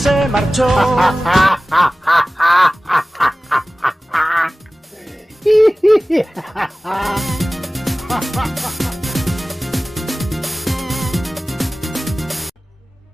se marchó.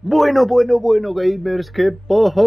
Bueno, bueno, bueno, gamers, ¿qué pasa?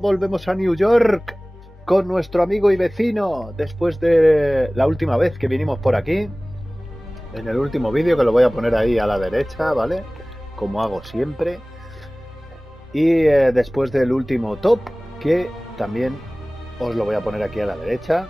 Volvemos a New York con nuestro amigo y vecino después de la última vez que vinimos por aquí. En el último vídeo que lo voy a poner ahí a la derecha, ¿vale? Como hago siempre. Y eh, después del último top que también os lo voy a poner aquí a la derecha.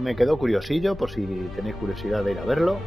Me quedó curiosillo por si tenéis curiosidad de ir a verlo.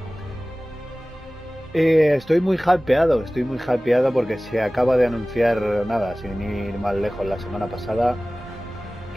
Eh, estoy muy hypeado, estoy muy hypeado porque se acaba de anunciar, nada, sin ir más lejos la semana pasada,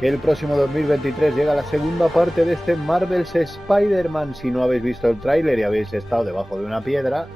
que el próximo 2023 llega la segunda parte de este Marvel's Spider-Man. Si no habéis visto el tráiler y habéis estado debajo de una piedra,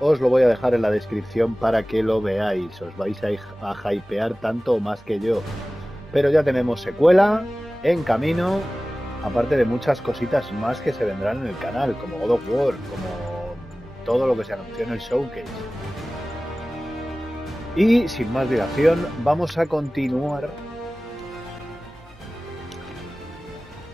os lo voy a dejar en la descripción para que lo veáis. Os vais a, a hypear tanto o más que yo. Pero ya tenemos secuela en camino, aparte de muchas cositas más que se vendrán en el canal, como God of War, como todo lo que se anunció en el showcase. Y sin más dilación, vamos a continuar.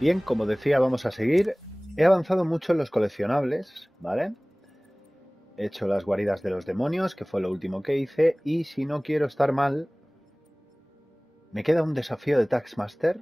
Bien, como decía, vamos a seguir. He avanzado mucho en los coleccionables, ¿vale? He hecho las guaridas de los demonios, que fue lo último que hice. Y si no quiero estar mal, me queda un desafío de Taxmaster.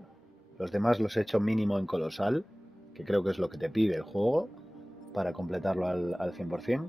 Los demás los he hecho mínimo en colosal, que creo que es lo que te pide el juego para completarlo al, al 100%.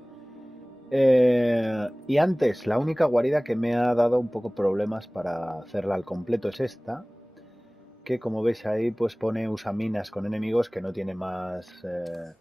Eh, y antes, la única guarida que me ha dado un poco problemas para hacerla al completo es esta, que como veis ahí, pues pone usa minas con enemigos que no tiene más eh,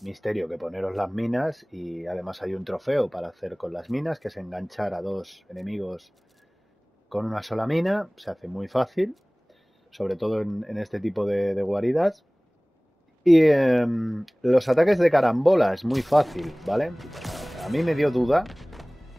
misterio que poneros las minas y además hay un trofeo para hacer con las minas, que es enganchar a dos enemigos con una sola mina, se hace muy fácil, sobre todo en, este tipo de, guaridas. Y eh, los ataques de carambola es muy fácil, ¿vale? A mí me dio duda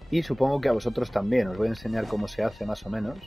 y supongo que a vosotros también. Os voy a enseñar cómo se hace más o menos.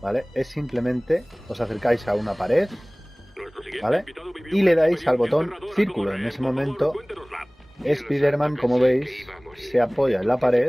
¿Vale? Es simplemente os acercáis a una pared, ¿vale? Y le dais al botón círculo. En ese momento, Spider-Man, como veis, se apoya en la pared.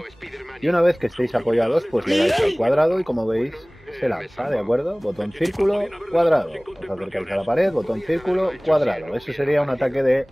Y una vez que estéis apoyados, pues le dais al cuadrado y como veis, se lanza, ¿de acuerdo? Botón círculo, cuadrado. Os acercáis a la pared, botón círculo, cuadrado. Eso sería un ataque de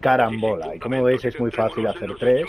carambola. Y como veis es muy fácil hacer tres.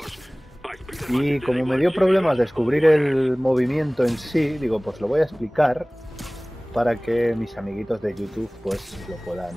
Y como me dio problemas descubrir el movimiento en sí, digo, pues lo voy a explicar para que mis amiguitos de YouTube pues lo puedan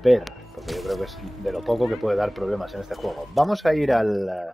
ver. Porque yo creo que es de lo poco que puede dar problemas en este juego. Vamos a ir al eh,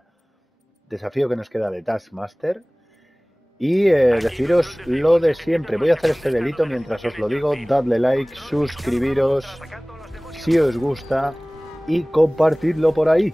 desafío que nos queda de Taskmaster. Y eh, deciros lo de siempre. Voy a hacer este delito mientras os lo digo. Dadle like, suscribiros si os gusta y compartidlo por ahí.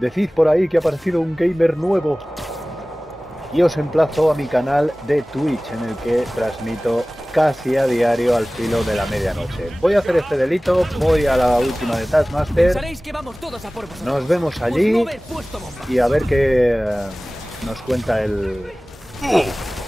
Decid por ahí que ha aparecido un gamer nuevo. Y os emplazo a mi canal de Twitch en el que transmito casi a diario al filo de la medianoche. Voy a hacer este delito, voy a la última de Taskmaster. Nos vemos allí y a ver qué eh, nos cuenta el,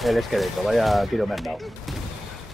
el esqueleto, vaya tiro me han dado.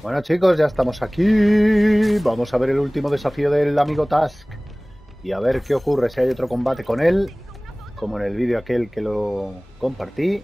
Bueno chicos, ya estamos aquí. Vamos a ver el último desafío del amigo Task. Y a ver qué ocurre si hay otro combate con él. Como en el vídeo aquel que lo compartí.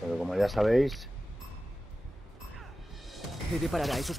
Pero como ya sabéis...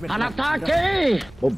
¡Al ataque! ¡Bum!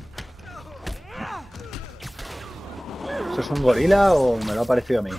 ¿Eso es un gorila o me lo ha parecido a mí?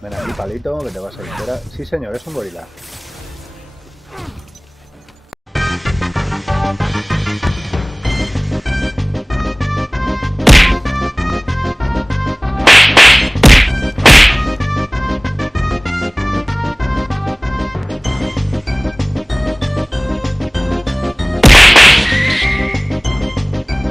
Ven aquí, palito, que te vas a fuera. Sí, señor, es un gorila.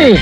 Ataque!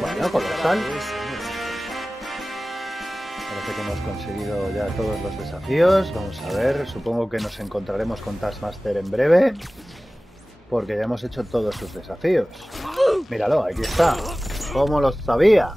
Bueno, colosal. Parece que hemos conseguido ya todos los desafíos. Vamos a ver, supongo que nos encontraremos con Taskmaster en breve. porque ya hemos hecho todos sus desafíos. Míralo, aquí está. ¿Cómo lo sabía?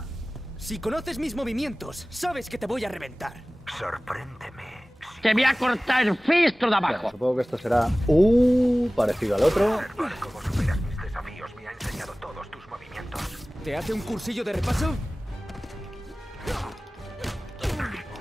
Si conoces mis movimientos, sabes que te voy a reventar. Sorpréndeme. Te voy a cortar el fistro de abajo. supongo que esto será uh, parecido al otro. Cómo superas mis desafíos me ha enseñado todos tus movimientos. ¿Te hace un cursillo de repaso?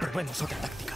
Probemos otra táctica.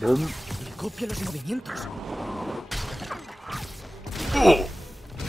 Boom. Le copia los movimientos.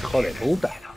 Hijo de puta.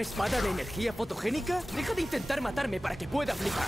¿Una espada de energía fotogénica? Deja de intentar matarme para que pueda flipar.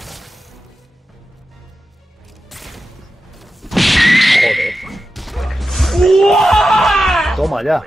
Joder. Toma ya.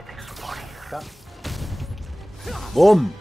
Boom.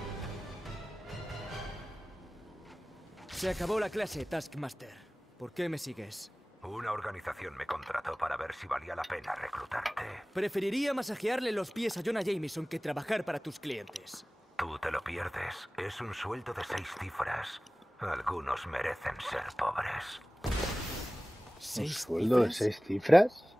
Se acabó la clase, Taskmaster. ¿Por qué me sigues? Una organización me contrató para ver si valía la pena reclutarte. Preferiría masajearle los pies a Jonah Jameson que trabajar para tus clientes. Tú te lo pierdes. Es un sueldo de seis cifras. Algunos merecen ser pobres. ¿Un ¿Seis sueldo de seis cifras?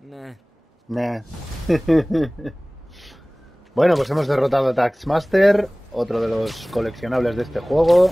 Nah. Nah. bueno, pues hemos derrotado a Taxmaster, otro de los coleccionables de este juego.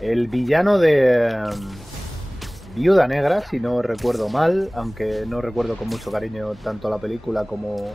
El villano de mm, Viuda Negra, si no recuerdo mal, aunque no recuerdo con mucho cariño tanto la película como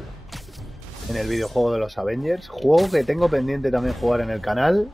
en el videojuego de los Avengers. Juego que tengo pendiente también jugar en el canal.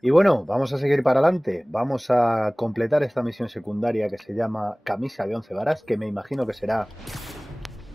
Y bueno, vamos a seguir para adelante. Vamos a completar esta misión secundaria que se llama Camisa de Once Varas, que me imagino que será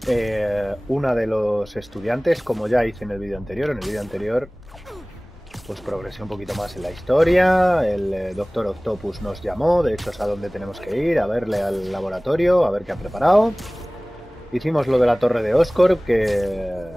eh, una de los estudiantes, como ya hice en el vídeo anterior. En el vídeo anterior, pues progresé un poquito más en la historia. El eh, Doctor Octopus nos llamó, de hecho es a donde tenemos que ir, a verle al laboratorio, a ver qué ha preparado. Hicimos lo de la torre de Oscorp, que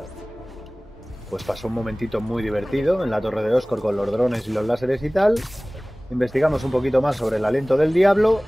pues pasó un momentito muy divertido en la torre de Oscorp con los drones y los láseres y tal. Investigamos un poquito más sobre el aliento del diablo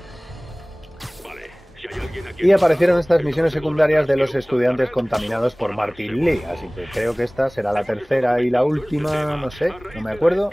y aparecieron estas misiones secundarias de los estudiantes contaminados por Martin Lee. Así que creo que esta será la tercera y la última, no sé, no me acuerdo.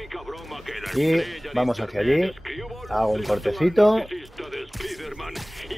Y vamos hacia allí. Hago un cortecito.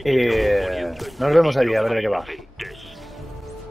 Y nos vemos allí a ver de qué va.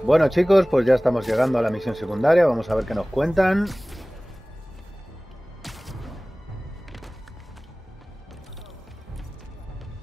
Bueno chicos, pues ya estamos llegando a la misión secundaria. Vamos a ver qué nos cuentan.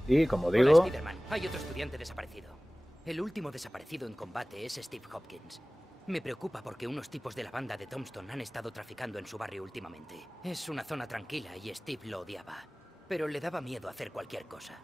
Y como digo. Hay otro estudiante desaparecido. El último desaparecido en combate es Steve Hopkins. Me preocupa porque unos tipos de la banda de Tombstone han estado traficando en su barrio últimamente. Es una zona tranquila y Steve lo odiaba. Pero le daba miedo hacer cualquier cosa.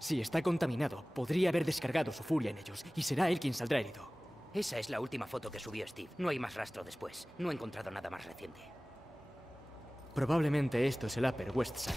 Si está contaminado, podría haber descargado su furia en ellos, y será él quien saldrá herido. Esa es la última foto que subió Steve. No hay más rastro después. No he encontrado nada más reciente. Probablemente esto es el Upper West Side.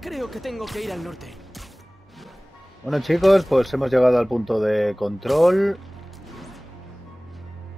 Creo que tengo que ir al norte. Bueno chicos, pues hemos llegado al punto de control.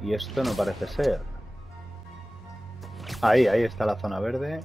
Y esto no parece ser. Ahí, ahí está la zona verde.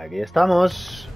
Aquí estamos.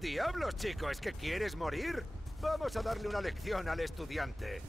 Diablos, chico, ¿es que quieres morir? Vamos a darle una lección al estudiante.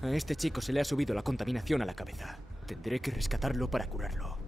A este chico se le ha subido la contaminación a la cabeza. Tendré que rescatarlo para curarlo.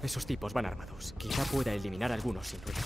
Esos tipos van armados. Quizá pueda eliminar algunos sin ruido.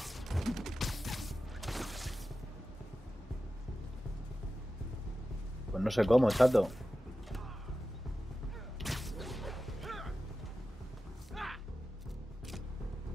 Pues no sé cómo, chato.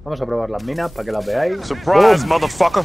Vamos a probar las minas para que las veáis. Surprise, ¡Bum! motherfucker.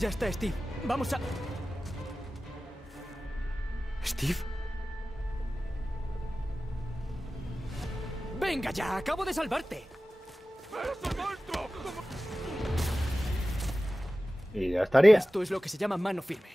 Ya está, Steve. Vamos a... ¿Steve? ¡Venga ya! ¡Acabo de salvarte! Y ya estaría. Esto es lo que se llama mano firme.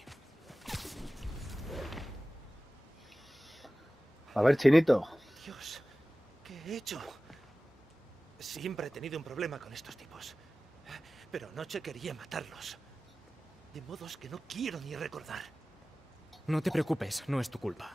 A ver, chinito. Dios, ¿qué he hecho? Siempre he tenido un problema con estos tipos. Pero anoche quería matarlos. De modos que no quiero ni recordar. No te preocupes, no es tu culpa.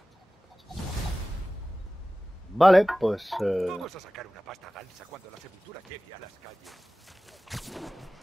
Vale, pues... eh, Vamos a sacar una pasta gansa cuando la sepultura llegue a las calles.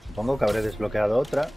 Supongo que habré desbloqueado otra.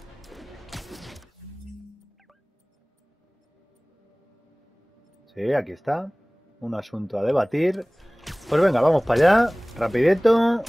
Sí, aquí está. Un asunto a debatir. Pues venga, vamos para allá. Rapidito.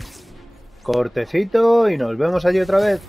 Cortecito y nos vemos allí otra vez.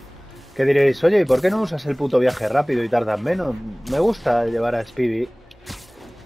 Que diréis, oye, ¿y por qué no usas el puto viaje rápido y tardas menos? Me gusta llevar a Speedy.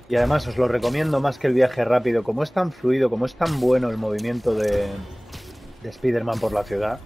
Y además os lo recomiendo más que el viaje rápido. Como es tan fluido, como es tan bueno el movimiento de, de Spider-Man por la ciudad,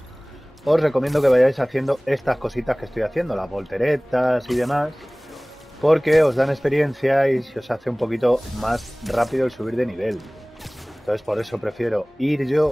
os recomiendo que vayáis haciendo estas cositas que estoy haciendo, las volteretas y demás, porque os dan experiencia y se os hace un poquito más rápido el subir de nivel. Entonces por eso prefiero ir yo,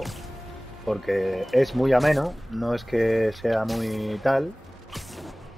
porque es muy ameno, no es que sea muy tal,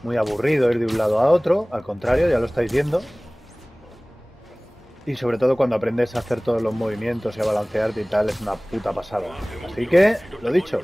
muy aburrido ir de un lado a otro, al contrario, ya lo estáis viendo. Y sobre todo cuando aprendes a hacer todos los movimientos y a balancearte y tal, es una puta pasada. Así que, lo dicho,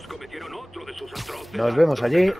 nos vemos allí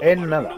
en nada.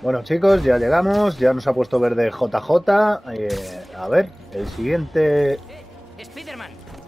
Bueno chicos, ya llegamos, ya nos ha puesto verde JJ. Eh, a ver, el siguiente ¡Eh!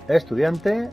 Estudiante.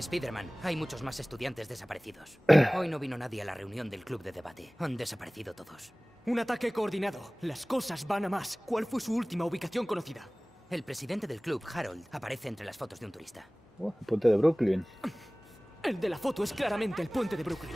Spiderman, hay muchos más estudiantes desaparecidos. Hoy no vino nadie a la reunión del club de debate. Han desaparecido todos. Un ataque coordinado. Las cosas van a más. ¿Cuál fue su última ubicación conocida? El presidente del club, Harold, aparece entre las fotos de un turista. Oh, el puente de Brooklyn. El de la foto es claramente el puente de Brooklyn.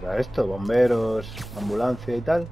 Mira esto, bomberos, ambulancia y tal.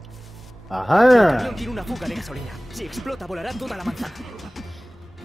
¡Ajá! tiene una fuga de gasolina. Si explota, volará toda la manzana.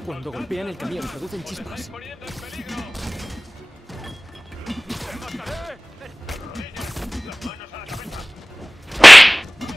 Cuando golpean el camión, producen chispas.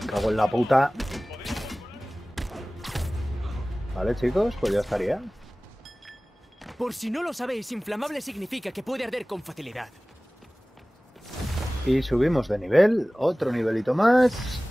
Cago en la puta. Vale chicos, pues ya estaría. Por si no lo sabéis, inflamable significa que puede arder con facilidad. Y subimos de nivel, otro nivelito más.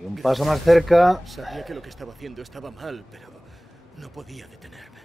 Y un paso más cerca. Sabía que lo que estaba haciendo estaba mal, pero no podía detenerme.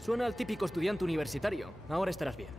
Suena al típico estudiante universitario. Ahora estarás bien.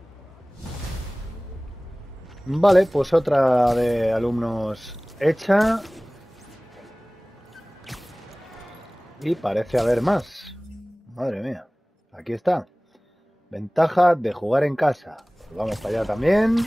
Vale, pues otra de alumnos hecha. Y parece haber más. Madre mía. Aquí está. Ventaja de jugar en casa. Pues vamos para allá también.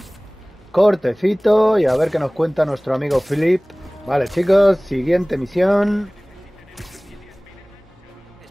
Cortecito y a ver qué nos cuenta nuestro amigo Philip. Vale, chicos, siguiente misión.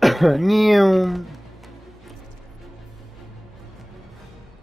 Nium.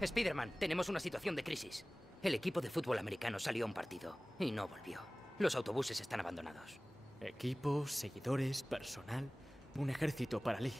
Spiderman, tenemos una situación de crisis. El equipo de fútbol americano salió a un partido y no volvió. Los autobuses están abandonados. Equipo, seguidores, personal. Un ejército para Lee.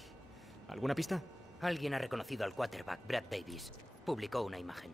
¿Alguna pista? Alguien ha reconocido al quarterback, Brad Davis. Publicó una imagen.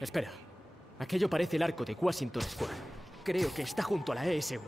Espera. Aquello parece el arco de Washington Square. Creo que está junto a la ESU.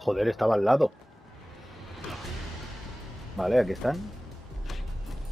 Joder, estaba al lado. Vale, aquí están.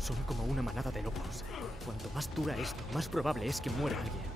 Son como una manada de lobos. Cuanto más dura esto, más probable es que muera alguien.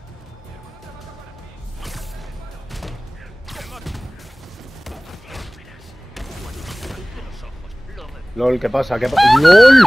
LOL, ¿qué pasa? ¿Qué pasa? ¡LOL!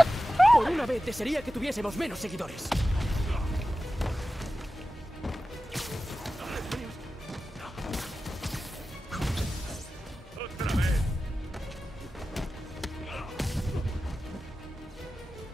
Por una vez desearía que tuviésemos menos seguidores.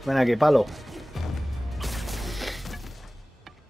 Ven aquí, palo.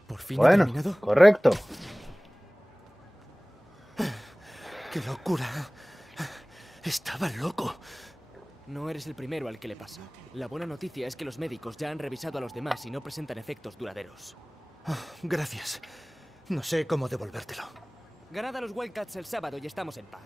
Por fin Bueno, terminado. correcto. ¡Qué locura! Estaba loco. No eres el primero al que le pasa. La buena noticia es que los médicos ya han revisado a los demás y no presentan efectos duraderos. Gracias. No sé cómo devolvértelo. Ganad a los Wildcats el sábado y estamos en paz.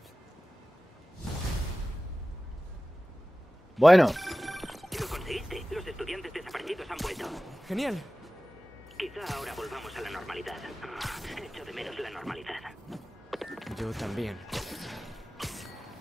Bueno, estudiantes desaparecidos han vuelto. Genial. Quizá ahora volvamos a la normalidad. Ah, Echo de menos la normalidad. Yo también.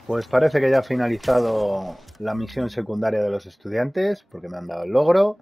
pues parece que ya ha finalizado la misión secundaria de los estudiantes, porque me han dado el logro.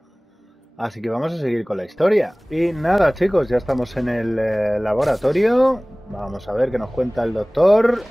Así que vamos a seguir con la historia. Y nada, chicos, ya estamos en el eh, laboratorio. Vamos a ver qué nos cuenta el doctor.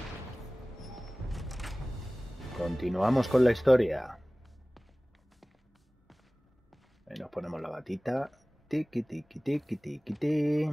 Continuamos con la historia. Ahí nos ponemos la batita. Tiki, tiki, tiki, tiki, ti.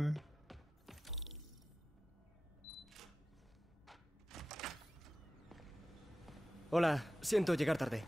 Hola, siento llegar tarde.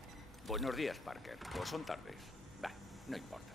Buenos días, Parker. ¿O son tardes? Bah, no importa.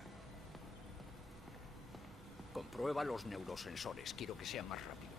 Comprueba los neurosensores. Quiero que sea más rápido.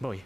Voy.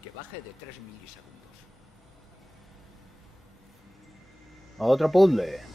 Que baje de 3 milisegundos. Otro puzzle.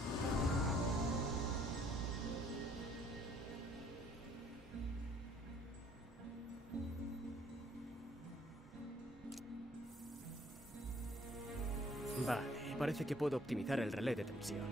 Parece que puedo optimizar el relé de tensión.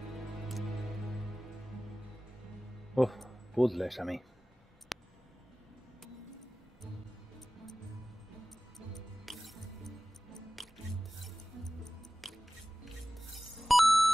Uf, puzzles a mí.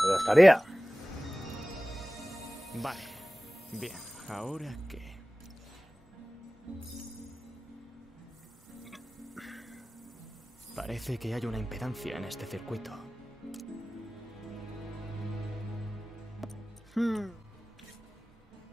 Pero estaría. Vale. Bien, ¿ahora qué? Parece que hay una impedancia en este circuito.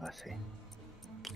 Así.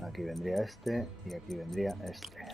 Aquí vendría este y aquí vendría este.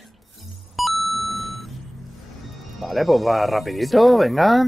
Vale, pues va rapidito, venga.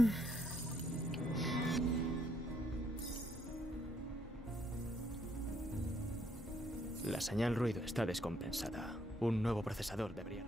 La señal ruido está descompensada. Un nuevo procesador debería...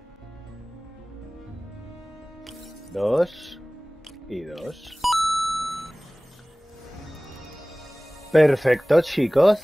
Dos y dos. Perfecto, chicos.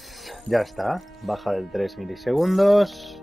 Ya está. Baja del 3 milisegundos.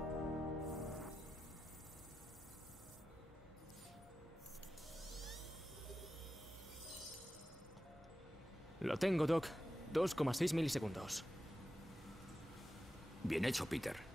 Lo tengo, Doc. 2,6 milisegundos. Bien hecho, Peter.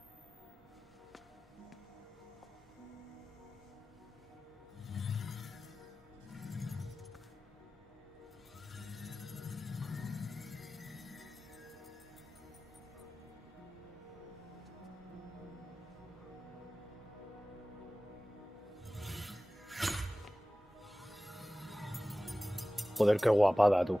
Joder, qué guapada tú.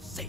Sí.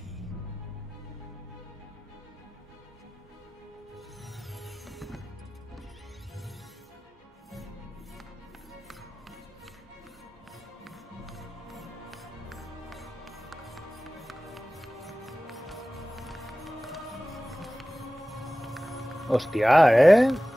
Hostia, ¿eh?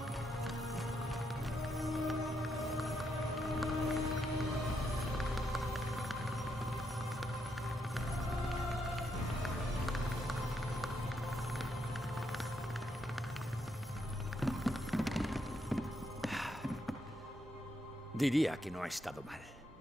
Que no ha estado mal.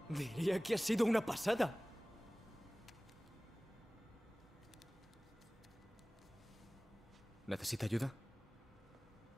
Diría que ha sido una pasada. ¿Necesita ayuda?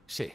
Sí.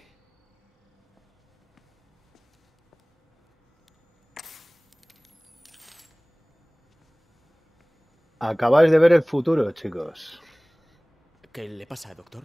Acabáis de ver el futuro, chicos. ¿Qué le pasa, doctor?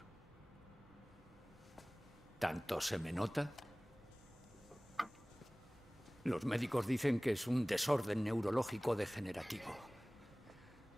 ¿Tanto se me nota? Los médicos dicen que es un desorden neurológico degenerativo.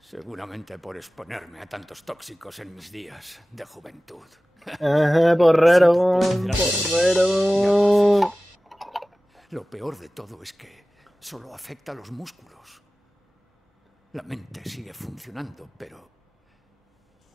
Seguramente por exponerme a tantos tóxicos en mis días de juventud. Ajá, porrero, porrero. Lo peor de todo es que solo afecta a los músculos. La mente sigue funcionando, pero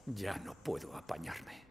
ya no puedo apañarme.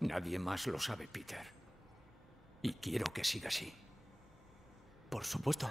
Nadie más lo sabe, Peter. Y quiero que siga así. Por supuesto.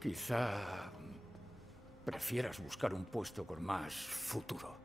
Quizá prefieras buscar un puesto con más futuro.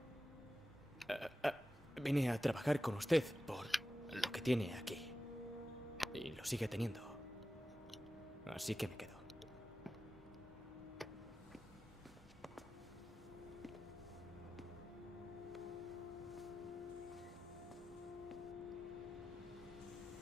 Vine a trabajar con usted por lo que tiene aquí. Y lo sigue teniendo. Así que me quedo.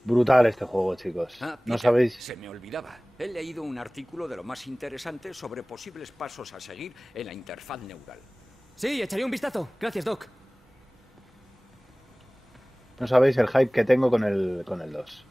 Brutal este juego, chicos. Ah, No sabéis. Se me olvidaba. He leído un artículo de lo más interesante sobre posibles pasos a seguir en la interfaz neural. Sí, echaré un vistazo. Gracias, Doc. No sabéis el hype que tengo con el, con el 2.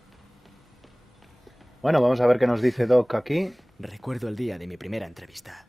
Bueno, vamos a ver qué nos dice Doc aquí. Recuerdo el día de mi primera entrevista.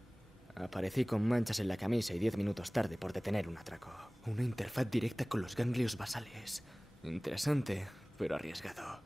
Aparecí con manchas en la camisa y diez minutos tarde por detener un atraco. Una interfaz directa con los ganglios basales. Interesante, pero arriesgado.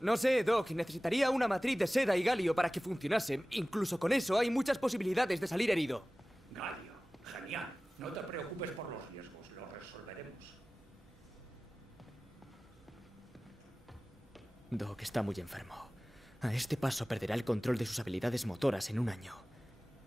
No sé, Doc, necesitaría una matriz de seda y galio para que funcionase. Incluso con eso hay muchas posibilidades de salir herido. Galio, genial. No te preocupes por los riesgos, lo resolveremos. Doc está muy enfermo. A este paso perderá el control de sus habilidades motoras en un año.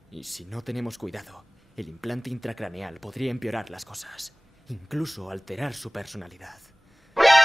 Y si no tenemos cuidado, el implante intracraneal podría empeorar las cosas, incluso alterar su personalidad.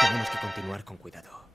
Tenemos que continuar con cuidado.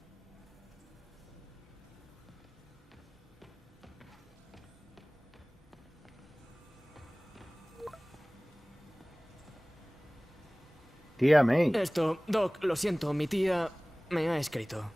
Tía May. Esto, Doc, lo siento, mi tía me ha escrito.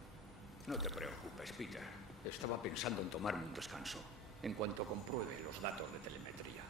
No te preocupes, Peter. Estaba pensando en tomarme un descanso. En cuanto compruebe los datos de telemetría.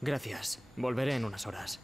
Gracias. Volveré en unas horas.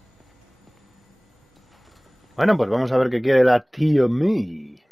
Bueno, pues vamos a ver qué quiere la tía May.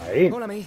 Ahí. Hola, May.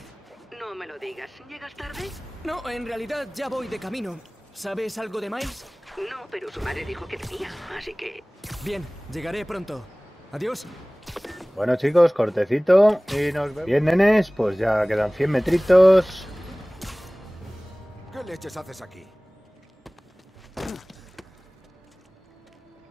No me lo digas. ¿Llegas tarde? No, en realidad ya voy de camino. ¿Sabes algo de Miles? No, pero su madre dijo que venía, así que... Bien, llegaré pronto. Adiós. Bueno, chicos, cortecito. Y nos vemos. Bien, nenes, pues ya quedan 100 metritos. ¿Qué leches haces aquí?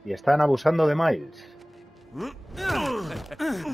Y están abusando de Miles.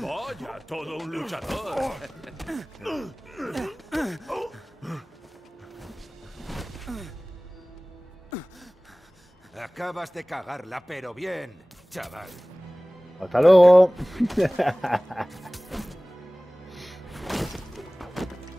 Vaya, todo un luchador. Acabas de cagarla, pero bien, chaval. Hasta luego.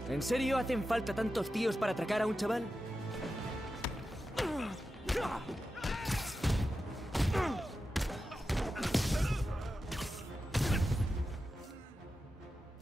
¿En serio hacen falta tantos tíos para atracar a un chaval?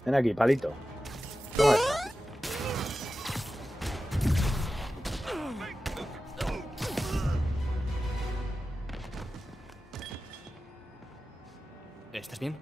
Ven aquí, palito. Toma. ¿Estás bien?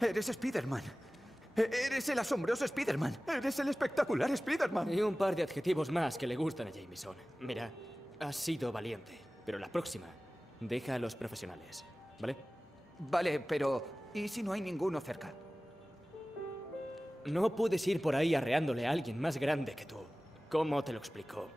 Eres Spider-Man. E- Eres el asombroso Spider-Man. Eres el espectacular Spider-Man. Y un par de adjetivos más que le gustan a Jameson. Mira, has sido valiente, pero la próxima deja a los profesionales, ¿vale? Vale, pero ¿y si no hay ninguno cerca? No puedes ir por ahí arreándole a alguien más grande que tú. ¿Cómo te lo explico?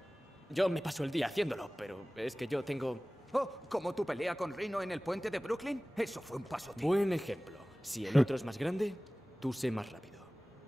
Yo me paso el día haciéndolo, pero es que yo tengo... Oh, como tu pelea con Rino en el puente de Brooklyn. Eso fue un paso. Buen ejemplo. Si el otro es más grande, tú sé más rápido,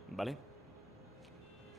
¿vale?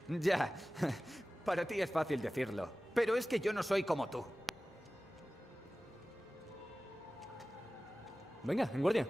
Ya. Para ti es fácil decirlo. Pero es que yo no soy como tú. Venga, en guardia.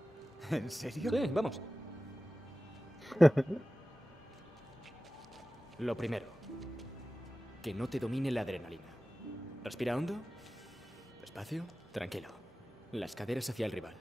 ¿En serio? Sí, vamos. Lo primero, que no te domine la adrenalina. Respira hondo, despacio, tranquilo. Las caderas hacia el rival.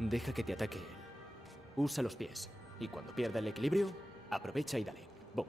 Deja que te ataque él. Usa los pies. Y cuando pierda el equilibrio, aprovecha y dale. Boom.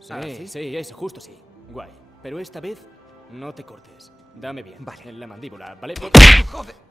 Sí, ¿Ah, sí? sí, eso, justo sí. Guay. Pero esta vez, no te cortes. Dame bien. Vale. En la mandíbula, ¿vale? Joder.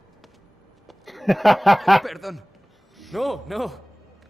Perdón. No, no,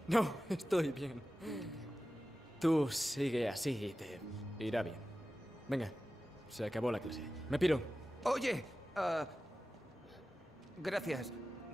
no, estoy bien. Tú sigue así y te irá bien. Venga, se acabó la clase. Me piro, Oye, ah, gracias.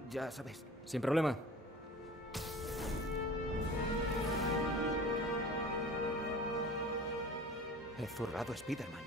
Ya sabes. sin problema. He zurrado a Spider-Man.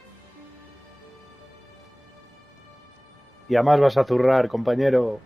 Y además vas a zurrar, compañero.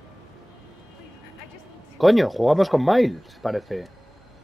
Coño, jugamos con Miles, parece.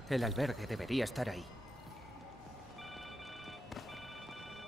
El albergue debería estar ahí.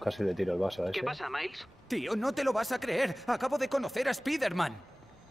Casi le tiro el vaso a ese. ¿Qué pasa, Miles? Tío, no te lo vas a creer. Acabo de conocer a Spider-Man.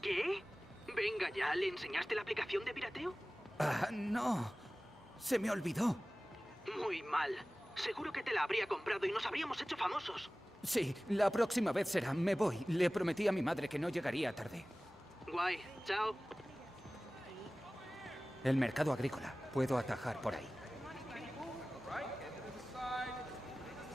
¿Qué? Venga ya, ¿le enseñaste la aplicación de pirateo? Ah, no. Se me olvidó. Muy mal. Seguro que te la habría comprado y nos habríamos hecho famosos. Sí, la próxima vez será. Me voy. Le prometí a mi madre que no llegaría tarde. Guay, chao. El mercado agrícola. Puedo atajar por ahí.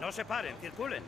No se paren, circulen.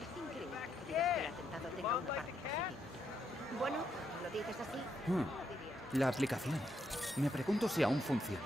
Es increíble que digas que el atentado tenga una parte positiva. Bueno, lo dices así. Hmm, La aplicación. Me pregunto si aún funciona.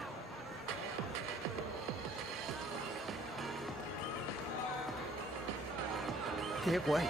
¡Qué guay!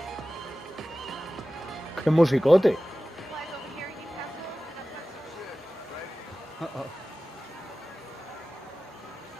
¡Qué musicote! Oh.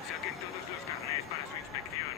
Saquen todos los carnés para su inspección.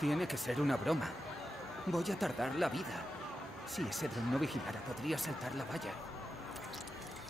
Tiene que ser una broma. Voy a tardar la vida. Si ese dron no vigilara, podría saltar la valla.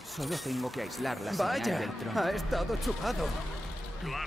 Solo tengo que aislar la señal Vaya, del dron. ha estado chupado.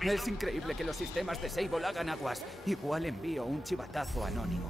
Es increíble que los sistemas de Sable hagan aguas. Igual envío un chivatazo anónimo.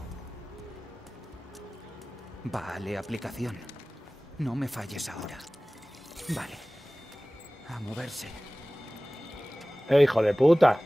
Vale, aplicación. No me falles ahora. Vale. A moverse. ¡Eh, hijo de puta!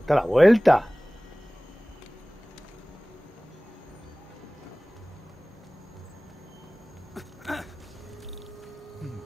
¡Date la vuelta!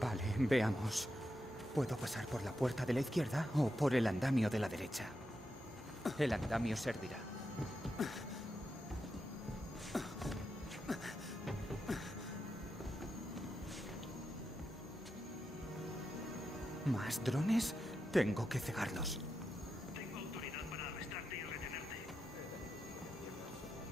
Vale, veamos. ¿Puedo pasar por la puerta de la izquierda o por el andamio de la derecha? El andamio servirá. ¿Más drones? Tengo que cegarlos.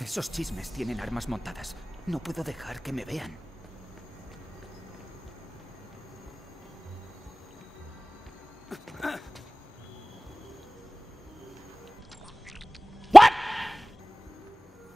Esos chismes tienen armas montadas. No puedo dejar que me vean.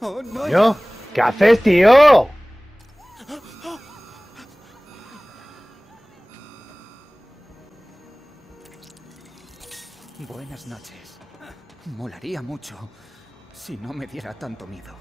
¡Oh, no! ¿Yo? ¿Qué haces, tío? Buenas noches. Molaría mucho si no me diera tanto miedo.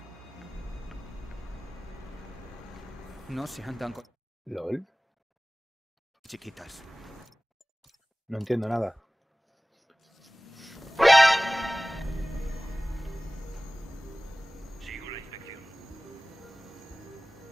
No se andan con ¿Lol? chiquitas. No entiendo nada.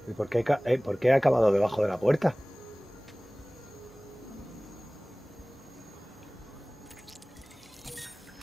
¿Y por qué, ca- eh, por qué ha acabado debajo de la puerta?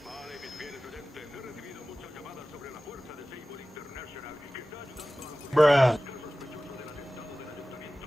Vale, mis fieles oyentes, he recibido muchas llamadas sobre la fuerza de Sable International que está ayudando a la policía. sospechoso del atentado del ayuntamiento.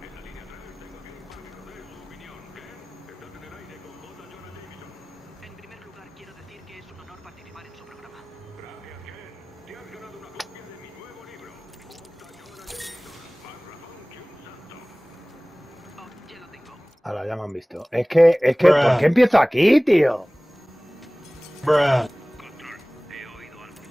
En la línea 3 tengo aquí un par que nos dé su opinión. Ken, estás en el aire con J. Jonah Jameson. En primer lugar, quiero decir que es un honor participar en su programa. Gracias, Ken. Te has ganado una copia de mi nuevo libro. J. Jonah Jameson. Más razón que un santo. Oh, ya lo tengo. Ahora ya me Es que, es que, ¿por qué empiezo aquí, tío? Comprobar.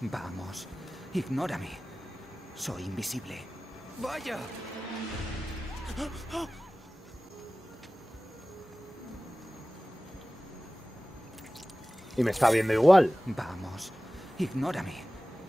Vamos, ignórame. Soy invisible. ¡Vaya! Y me está viendo igual. Vamos, ignórame.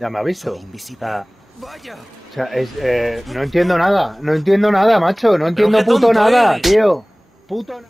Ya me ha visto. Soy invisible. Sea, Vaya. O sea, es, eh, no entiendo nada, no entiendo nada, macho, no entiendo puto nada, tío. Puto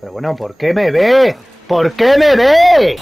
Pero bueno, ¿por qué me ve? ¿Por qué me ve?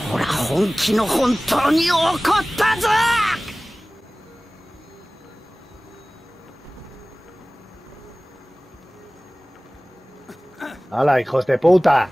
¡Hala, hijos de puta!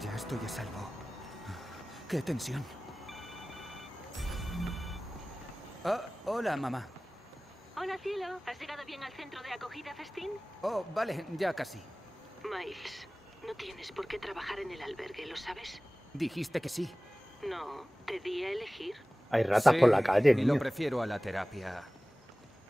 Ya estoy a salvo. ¡Qué tensión! Hola, mamá. Hola, cielo. ¿Has llegado bien al centro de acogida festín? Oh, vale, ya casi. Miles, no tienes por qué trabajar en el albergue, ¿lo sabes? Dijiste que sí. No, te di a elegir. Hay ratas por la calle, y niño. lo prefiero a la terapia.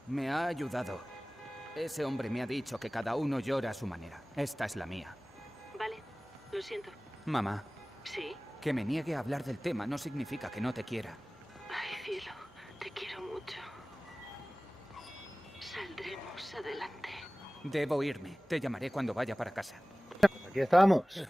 Me ha ayudado. Ese hombre me ha dicho que cada uno llora a su manera. Esta es la mía. Vale, lo siento. Mamá, Sí. que me niegue a hablar del tema no significa que no te quiera. Ay, cielo, te quiero mucho. Saldremos adelante. Debo irme. Te llamaré cuando vaya para casa. Aquí estamos.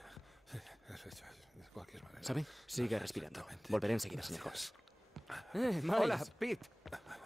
¿Sabe? Sigue respirando. Volveré enseguida, señor Hobbs. Eh, Miles. Hola, Pete.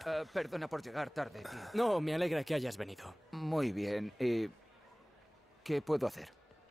Eh, perdona por llegar tarde, tío. No, me alegra que hayas venido. Muy bien. ¿Y qué puedo hacer?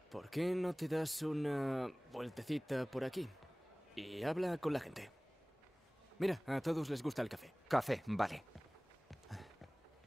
¿Por qué no te das una vueltecita por aquí? y habla con la gente. Mira, a todos les gusta el café. Café, vale.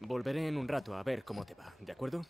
Volveré en un rato a ver cómo te va, ¿de acuerdo?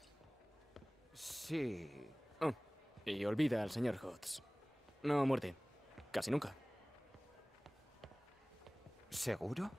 Sí. Oh, y olvida al señor Hodges. No muerte. Casi nunca. ¿Seguro?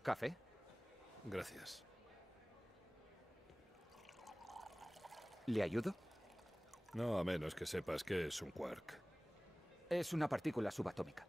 ¿Café? Gracias. ¿Le ayudo? No, a menos que sepas que es un quark. Es una partícula subatómica.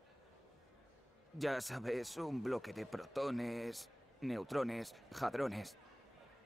Ya sabes, un bloque de protones, neutrones, hadrones.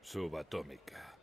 Subatómica.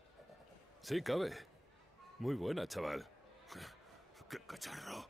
Sí, cabe. Muy buena, chaval. ¡Qué cacharro!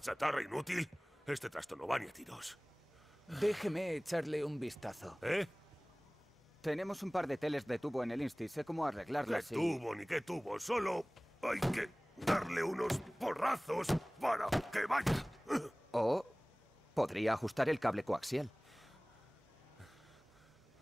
¿Chatarra inútil? Este trasto no va ni a tiros. Déjeme echarle un vistazo. ¿Eh? Tenemos un par de teles de tubo en el Insti. Sé cómo ¿Qué arreglarlas y... tubo ni qué tubo? Solo hay que darle unos porrazos para que vaya. O podría ajustar el cable coaxial.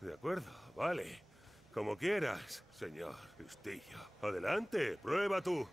De acuerdo, vale. Como quieras, señor Justillo. Adelante, prueba tú.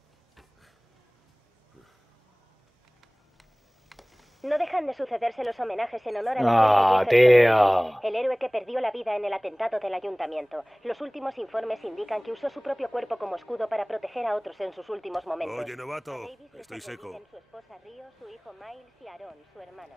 No dejan de sucederse los homenajes en honor a Ah, la Jefferson tío. el héroe que perdió la vida en el atentado del ayuntamiento. Los últimos informes indican que usó su propio cuerpo como escudo para proteger a otros en sus últimos momentos. Oye, novato, estoy seco. sobreviven Su esposa Río, su hijo Miles y Aaron, su hermano.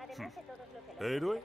Además de todos los elogios, ¿Héroe?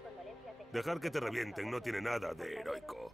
Dejar que te revienten no tiene nada de heroico.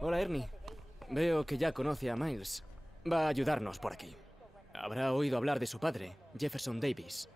Hola, Ernie. Veo que ya conoce a Miles. Va a ayudarnos por aquí. Habrá oído hablar de su padre, Jefferson Davis.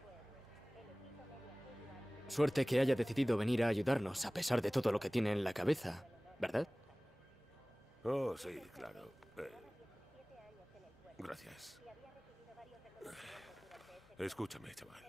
Suerte que haya decidido venir a ayudarnos a pesar de todo lo que tiene en la cabeza, ¿verdad? Oh, sí, claro. Eh, gracias. Escúchame, chaval.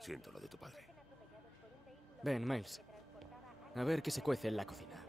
Siento lo de tu padre. Ven, Miles. A ver qué se cuece en la cocina.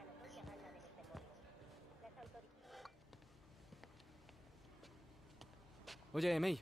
Oye, May.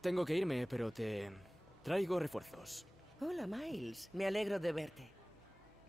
Tengo que irme, pero te traigo refuerzos. Hola, Miles. Me alegro de verte.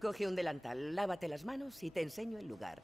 Coge un delantal, lávate las manos y te enseño el lugar.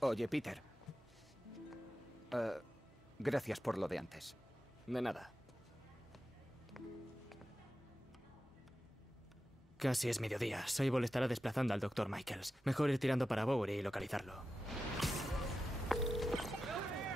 Oye, Peter. Eh, gracias por lo de antes. De nada. Casi es mediodía. Sable estará desplazando al Dr. Michaels. Mejor ir tirando para Bowery y localizarlo.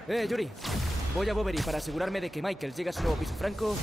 Eh, Yuri. Voy a Bowery para asegurarme de que Michaels llega a su nuevo piso franco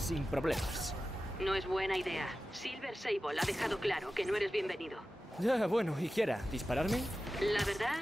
sin problemas. No es buena idea. Silver Sable ha dejado claro que no eres bienvenido. Ya, bueno, ¿y quiera dispararme? La verdad,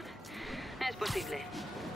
es posible.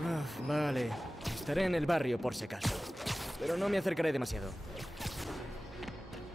Ah, vale. Estaré en el barrio por si acaso. Pero no me acercaré demasiado.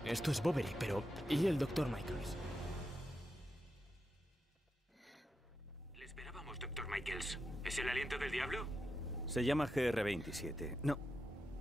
Esto es Bowery, pero ¿y el Dr. Michaels? Le esperábamos, Dr. Michaels. ¿Es el aliento del diablo? Se llama GR27. No.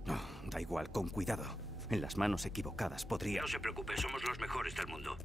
No, da igual, con cuidado. En las manos equivocadas podría... No se preocupe, somos los mejores del mundo.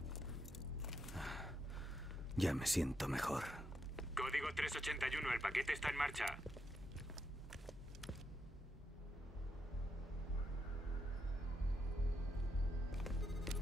Ya me siento mejor. Código 381, el paquete está en marcha.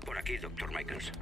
Por aquí, Dr. Michaels.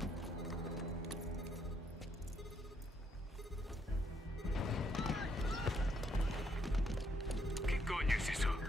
¿Qué coño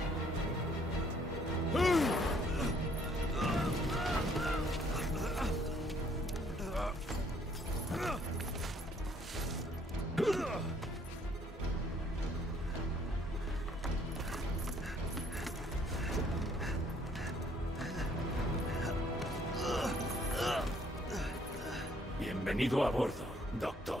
Bienvenido a bordo, doctor.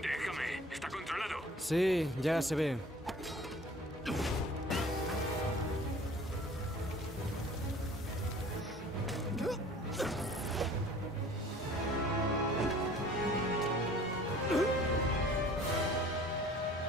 Déjame, está controlado. Sí, ya se ve.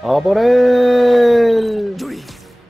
¡A por él! Yuri,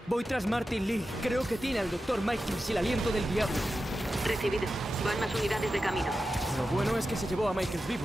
voy tras Martin Lee. Creo que tiene al Dr. Michaels y el aliento del diablo. Recibido. Van más unidades de camino. Lo bueno es que se llevó a Michaels vivo.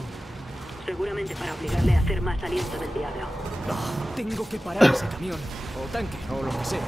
Seguramente para obligarle a hacer más aliento del diablo. Tengo que parar ese camión. O tanque, o lo que sea.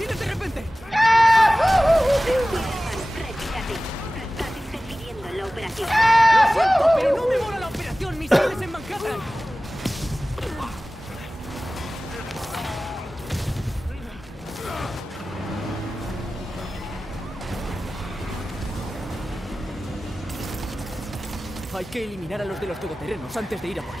Que eliminar a los de los todoterrenos antes de ir a por él.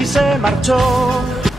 Y se marchó.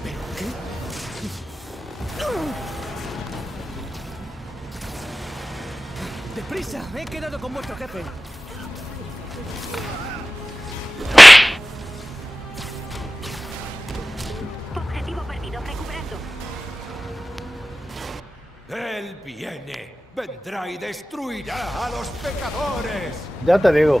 Y destruirá a los pecadores. Ya te digo.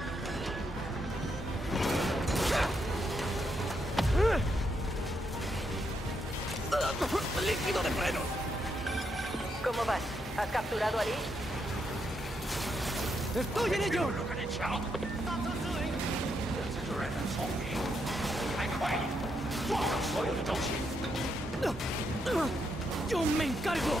¡Yo me encargo!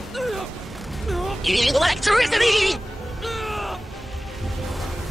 Electricity.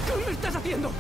¿Qué me estás haciendo?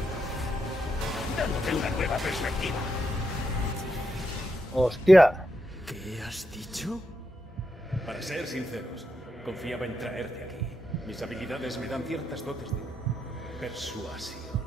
Dándote una nueva perspectiva. ¡Hostia! ¿Qué has dicho? Para ser sinceros, confiaba en traerte aquí. Mis habilidades me dan ciertas dotes de persuasión.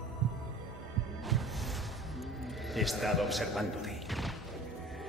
He estado observándote.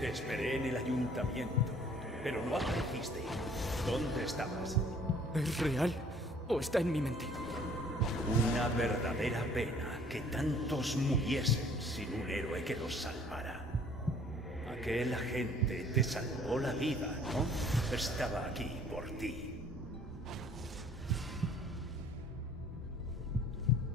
Te esperé en el ayuntamiento, pero no apareciste. ¿Dónde estabas? ¿Es real? ¿O está en mi mente? Una verdadera pena que tantos muriesen sin un héroe que los salvara. Aquel agente te salvó la vida, ¿no? Estaba aquí por ti.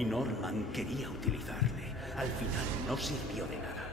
Y Norman quería utilizarle. Al final no sirvió de nada.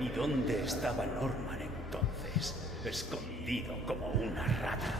¿Y dónde estaba Norman entonces? Escondido como una rata.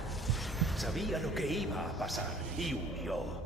Sabía lo que iba a pasar y huyó.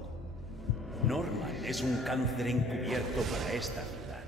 Norman es un cáncer encubierto para esta ciudad.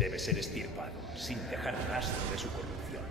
Debe ser estirpado sin dejar rastro de su corrupción.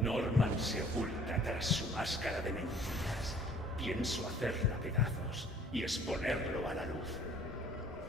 Norman se oculta tras su máscara de mentiras. Pienso hacerla pedazos y exponerlo a la luz.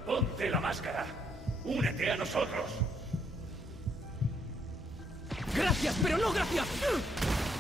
Ponte la máscara. Únete a nosotros. ¡Gracias, pero no gracias!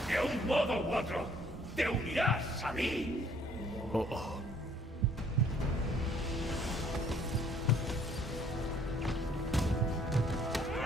De un modo u otro, te unirás a mí. Oh, oh.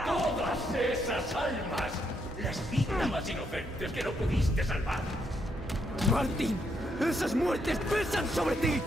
Todas esas almas, las víctimas inocentes que no pudiste salvar. ¡Martin! ¡Esas muertes pesan sobre ti!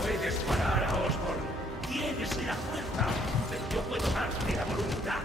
puedes parar a Osborn. Tienes la fuerza, pero yo puedo darte la voluntad.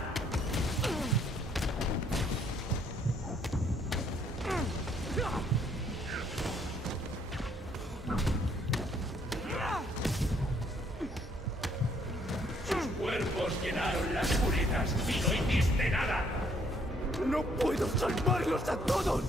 Sus cuerpos llenaron las cunetas y no hiciste nada. ¡No puedo salvarlos a todos!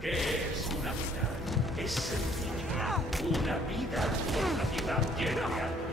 ¿Qué es una vida? Es sencillo. Una vida por una ciudad llena de almas.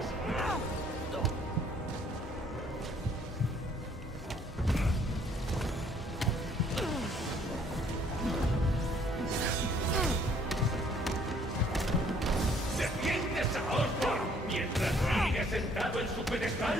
¿Defiendes a Osborn mientras sigue sentado en su pedestal?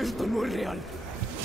¡Esto no es real!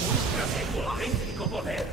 Muéstrame tu auténtico poder.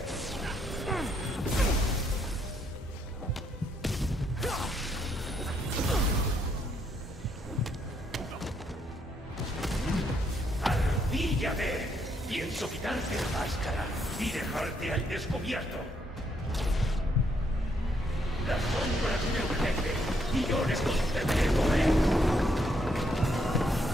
Pienso quitarte la máscara y dejarte al descubierto.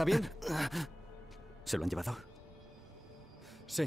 ¿Está bien? ¿Se lo han llevado? Sí.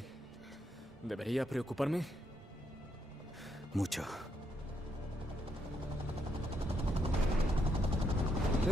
¿Debería preocuparme? Mucho.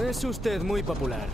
Es usted muy popular.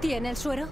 ¿Tiene el suero?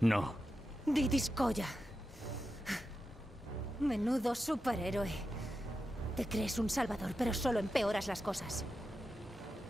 No. Didiscoya. Menudo superhéroe. Te crees un salvador, pero solo empeoras las cosas.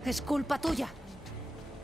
Es culpa tuya.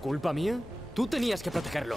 ¿Culpa mía? Tú tenías que protegerlo.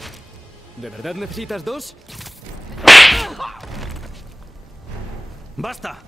¿De verdad necesitas dos? ¡Basta!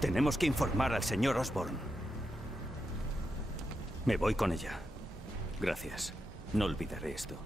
Tenemos que informar al señor Osborn. Me voy con ella. Gracias. No olvidaré esto.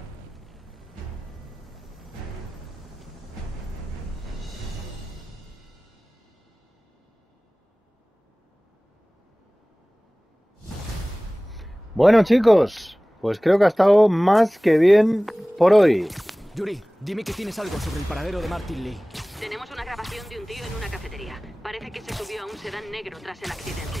Bueno, chicos, pues creo que ha estado más que bien por hoy. Yuri, dime que tienes algo sobre el paradero de Martin Lee. Tenemos una grabación de un tío en una cafetería. Parece que se subió a un sedán negro tras el accidente.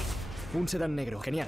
Un sedán negro, genial.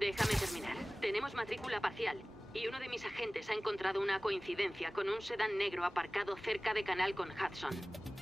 Déjame terminar. Tenemos matrícula parcial. Y uno de mis agentes ha encontrado una coincidencia con un sedán negro aparcado cerca de Canal con Hudson.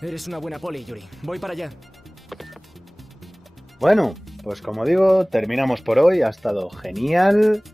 Eres una buena poli, Yuri. Voy para allá. Bueno, pues como digo, terminamos por hoy. Ha estado genial.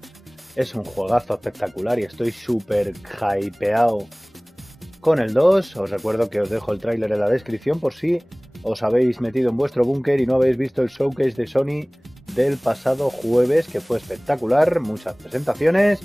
Es un juegazo espectacular y estoy súper hypeado con el 2. Os recuerdo que os dejo el tráiler en la descripción por si os habéis metido en vuestro búnker y no habéis visto el showcase de Sony del pasado jueves, que fue espectacular, muchas presentaciones,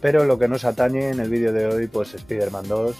pero lo que nos atañe en el vídeo de hoy, pues Spider-Man 2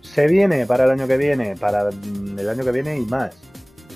se viene para el año que viene, para el año que viene y más.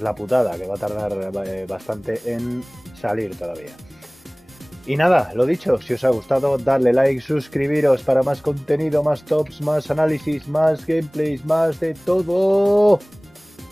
La putada, que va a tardar eh, bastante en salir todavía. Y nada, lo dicho, si os ha gustado, darle like, suscribiros para más contenido, más tops, más análisis, más gameplays, más de todo.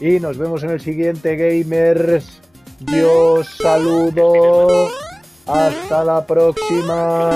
Y nos vemos en el siguiente, gamers. Dios saludo. Hasta la próxima.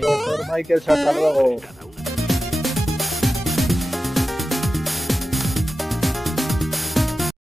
Doctor Michael, hasta luego.